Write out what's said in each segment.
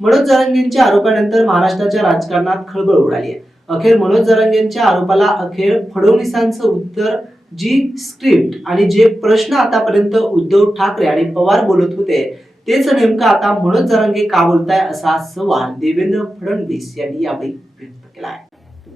मनोज जरांगेंच्या आरोपानंतर महाराष्ट्राच्या राजकारणात खळबळ उडाली आहे. अखेर मनोज जरांगेंच्या आरोपाला अखेर फडणवीसांचं उत्तर जी स्क्रिप्ट आणि जे प्रश्न आतापर्यंत उद्धव ठाकरे आणि पवार बोलत होते तेच नेमकं आता मनोज जरांगे का बोलताय असा सवाल देवेंद्र फडणवीस यांनी यावेळी व्यक्त केला आहे.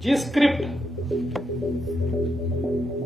जी स्क्रिप्ट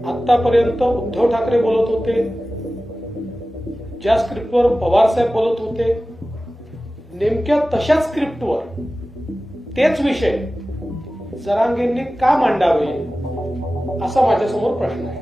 आतापर्यंत उद्धव ठाकरे बोलत होते ज्या स्क्रिप्टवर पवार साहेब बोलत होते नेमक्या तशाच स्क्रिप्टवर तेच विषय जरांगेंनी का मांडावे असा माझ्यासमोर प्रश्न आहे.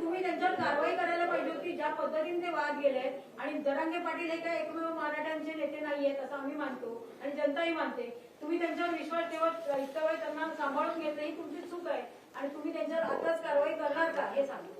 तुम्ही त्यांच्यावर कारवाई करायला पाहिजे होती ज्या पद्धतीने ते वाद गेले आणि जरांगे पाटील हे काय एकमेव मराठ्यांचे नेते नाहीयेत असं आम्ही मानतो आणि जनताही मानते. तुम्ही त्यांच्यावर विश्वास ठेवत इतका वेळ त्यांना सांभाळून घेतलं ही तुमची चूक आहे आणि तुम्ही त्यांच्यावर आताच कारवाई करणार का हे सांगा.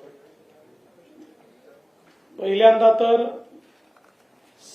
पहिल्यांदा तर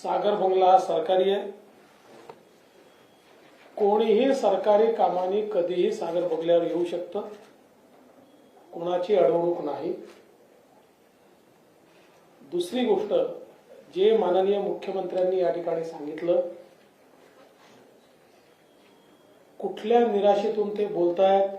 सागर बंगला हा सरकारी आहे. कोणीही सरकारी कामाने कधीही सागर बंगल्यावर येऊ शकतं. कोणाची अडवणूक नाही. दुसरी गोष्ट जे माननीय मुख्यमंत्र्यांनी या ठिकाणी सांगितलं कुठल्या निराशेतून ते बोलतायत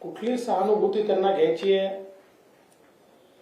कुठली सहानुभूती त्यांना घ्यायची आहे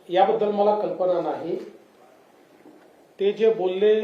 याबद्दल मला कल्पना नाही. ते जे बोलले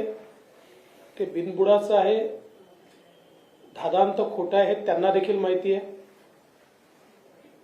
ते बिनबुडाचं आहे. धादांत खोटं आहे त्यांना देखील माहिती आहे.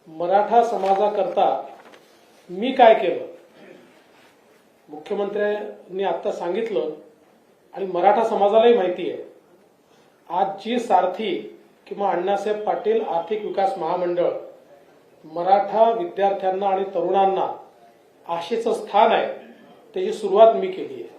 मराठा समाजाकरता मी काय केलं? मुख्यमंत्र्यांनी आता सांगितलं आणि मराठा समाजालाही माहिती आहे. आज जी सारथी किंवा अण्णासाहेब पाटील आर्थिक विकास महामंडळ मराठा विद्यार्थ्यांना आणि तरुणांना आशेचं स्थान आहे त्याची सुरुवात मी केली आहे.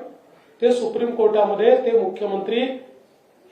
ते सुप्रीम कोर्टामध्ये ते मुख्यमंत्री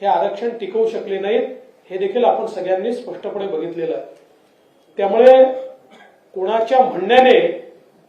हे आरक्षण टिकवू शकले नाहीत हे देखील आपण सगळ्यांनी स्पष्टपणे बघितलेलं आहे. त्यामुळे कोणाच्या म्हणण्याने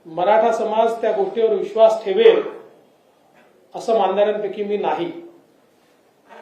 मराठा समाज त्या गोष्टीवर विश्वास ठेवेल असं मानणाऱ्यांपैकी मी नाही.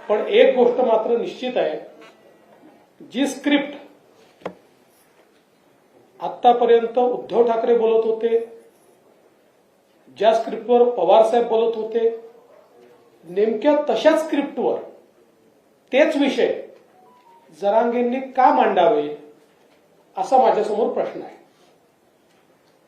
पण एक गोष्ट मात्र निश्चित आहे जी स्क्रिप्ट आतापर्यंत उद्धव ठाकरे बोलत होते ज्या स्क्रिप्टवर पवार साहेब बोलत होते नेमक्या तशाच स्क्रिप्टवर तेच विषय जरांगेंनी का मांडावे असा माझ्यासमोर प्रश्न आहे.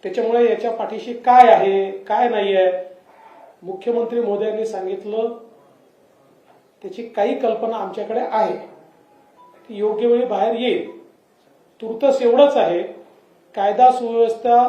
त्याच्यामुळे याच्या पाठीशी काय आहे काय नाही आहे मुख्यमंत्री मोदयांनी सांगितलं त्याची काही कल्पना आमच्याकडे आहे. ती योग्य वेळी बाहेर येईल. तुर्तस एवढंच आहे कायदा सुव्यवस्था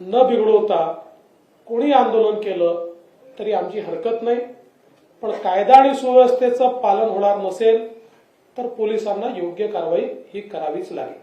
न बिघडवता कोणी आंदोलन केलं तरी आमची हरकत नाही. पण कायदा आणि सुव्यवस्थेचं पालन होणार नसेल तर पोलिसांना योग्य कारवाई ही करावीच लागेल.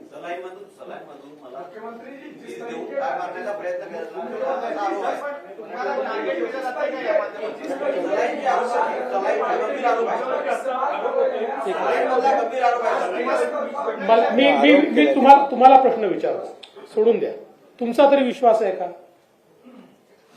मी मी मी तुम्हाला तुम्हाला प्रश्न विचारतो. सोडून द्या. तुमचा तरी विश्वास आहे का?